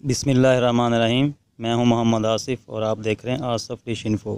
बिसमीम मैं हूँ मोहम्मद आसिफ और आप देख रहे हैं आसफ फ़िश इन्फो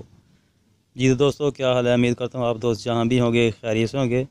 जी तो दोस्तों, क्या हाल है? उम्मीद करता हूँ आप दोस्त जहाँ भी होंगे, खैरियत से होंगे।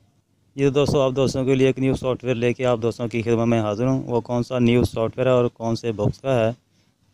जी तो दोस्तों, आप दोस्तों के लिए एक न्यू सॉफ्टवेयर लेके आप दोस्तों की खिदमत में हाज़िर हूँ। वो कौन सा न्यू सॉफ्टवेयर है और कौन से बॉक्स का है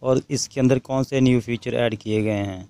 और इसके अंदर कौन से न्यू फीचर ऐड किए गए हैं।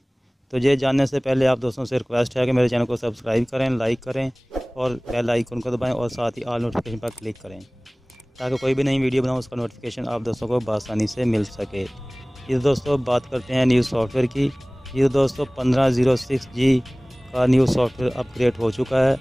तो ये जानने से पहले आप दोस्तों से रिक्वेस्ट है कि मेरे चैनल को सब्सक्राइब करें लाइक करें और बेल आइकन को दबाएँ और साथ ही आल नोटिफिकेशन पर क्लिक करें। ताकि कोई भी नई वीडियो बनाऊँ, उसका नोटिफिकेशन आप दोस्तों को बसानी से मिल सके। ये दोस्तों, बात करते हैं न्यू सॉफ्टवेयर की। ये दोस्तों, पंद्रह ज़ीरो सिक्स जी का न्यू सॉफ्टवेयर अपग्रेड हो चुका है।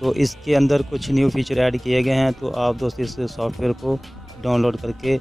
तो इसके अंदर कुछ न्यू फीचर ऐड किए गए हैं तो आप दोस्त इस सॉफ्टवेयर को डाउनलोड करके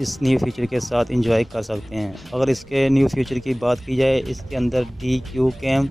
इस न्यू फीचर के साथ इंजॉय कर सकते हैं। अगर इसके न्यू फीचर की बात की जाए, इसके अंदर डी क्यू कैम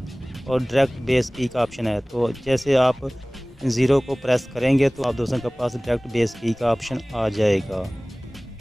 और डायरेक्ट बेस की का ऑप्शन है। तो जैसे आप ज़ीरो को प्रेस करेंगे तो आप दोस्तों के पास डायरेक्ट बेस की का ऑप्शन आ जाएगा।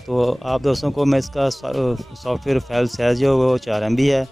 तो आप दोस्तों को मैं इसका सॉफ्टवेयर फ़ाइल साइज़ जो वो चार एम है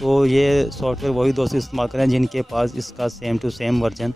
तो ये सॉफ्टवेयर वही दोस्त इस्तेमाल करें जिनके पास इसका same to same version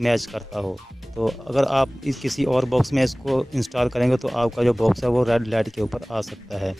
match करता हो। तो अगर आप इस किसी और बॉक्स में इसको इंस्टॉल करेंगे तो आपका जो बॉक्स है वो रेड लाइट के ऊपर आ सकता है।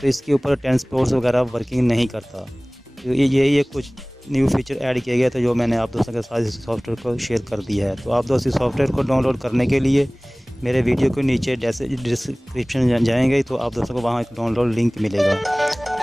तो इसके ऊपर ट्रांसपोर्ट्स वगैरह वर्किंग नहीं करता। तो ये यही एक कुछ न्यू फीचर ऐड किया गया था, जो मैंने आप दोस्तों के साथ इस सॉफ्टवेयर को शेयर कर दिया है। तो आप दोस्त इस सॉफ्टवेयर को डाउनलोड करने के लिए मेरे वीडियो के नीचे डिस्क्रिप्शन जाएँगे तो आप दोस्तों को वहाँ एक डाउनलोड लिंक मिलेगा।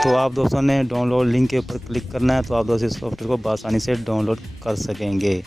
तो आप दोस्तों ने डाउनलोड लिंक के ऊपर क्लिक करना है तो आप दोस्त इस सॉफ्टवेयर को बसानी से डाउनलोड कर सकेंगे।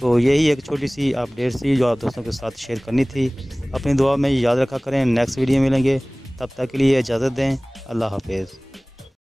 तो यही एक छोटी सी अपडेट थी, जो आप दोस्तों के साथ शेयर करनी थी। अपनी दुआ में याद रखा करें। नेक्स्ट वीडियो मिलेंगे। तब तक के लिए इजाज़त दें। अल्लाह हाफिज़।